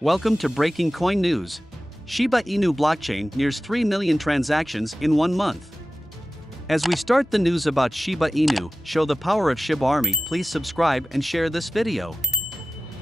Welcome to Breaking Coin News. Shiba Inu blockchain nears 3 million transactions in one month. As we start the news about Shiba Inu, show the power of Shiba Army, please subscribe and share this video.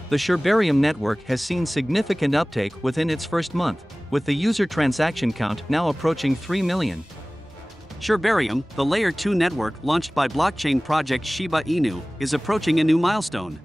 The Shibarium network has seen significant uptake within its first month, with the user transaction count now approaching 3 million. Shibarium, the Layer 2 network launched by blockchain project Shiba Inu, is approaching a new milestone.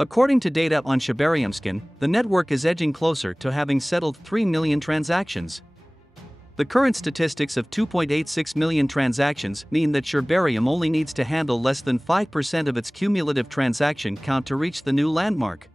According to data on Shibariumscan, the network is edging closer to having settled 3 million transactions. The current statistics of 2.86 million transactions mean that Shibarium only needs to handle less than 5% of its cumulative transaction count to reach the new landmark.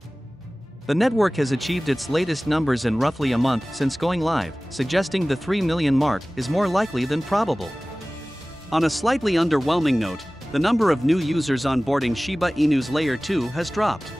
The network has achieved its latest numbers in roughly a month since going live, suggesting the 3 million mark is more likely than probable. On a slightly underwhelming note, the number of new users onboarding Shiba Inu's Layer 2 has dropped.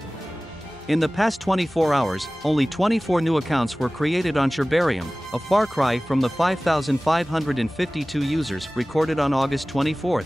In the past 24 hours, only 24 new accounts were created on Shibarium, a far cry from the 5,552 users recorded on August 24.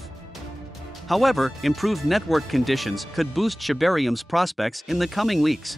However, improved network conditions could boost Shibarium's prospects in the coming weeks.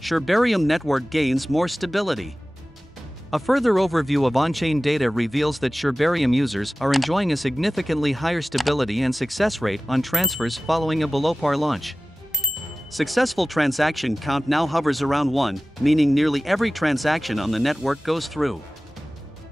Shibarium network gains more stability. A further overview of on-chain data reveals that Shibarium users are enjoying a significantly higher stability and success rate on transfers following a below-par launch. Successful transaction count now hovers around 1, meaning nearly every transaction on the network goes through.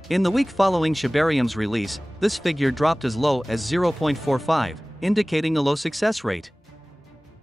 In the week following Shibarium's release, this figure dropped as low as 0.45, indicating a low success rate.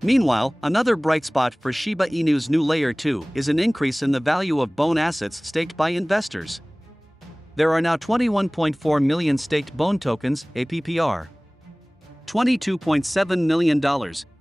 Meanwhile, another bright spot for Shiba Inu's new Layer 2 is an increase in the value of BONE assets staked by investors. There are now 21.4 million staked BONE tokens, APPR. $22.7 million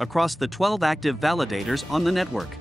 across the 12 active validators on the network.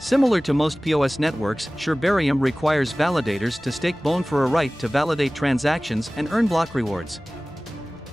Similar to most POS networks, Shibarium requires validators to stake BONE for a right to validate transactions and earn block rewards.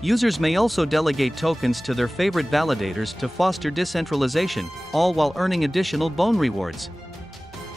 Users may also delegate tokens to their favorite validators to foster decentralization, all while earning additional BONE rewards.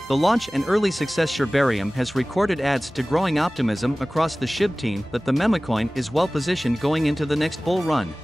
The launch and early success Shibarium has recorded adds to growing optimism across the SHIB team that the memecoin is well positioned going into the next bull run.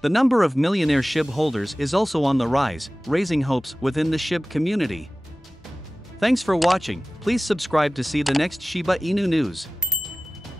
The number of millionaire SHIB holders is also on the rise, raising hopes within the SHIB community. Thanks for watching, please subscribe to see the next Shiba Inu news.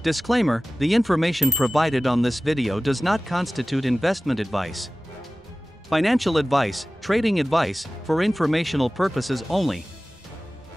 Disclaimer, the information provided on this video does not constitute investment advice. Financial advice, trading advice, for informational purposes only.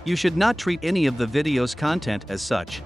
You should not treat any of the video's content as such.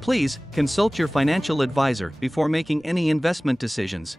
Please, consult your financial advisor before making any investment decisions.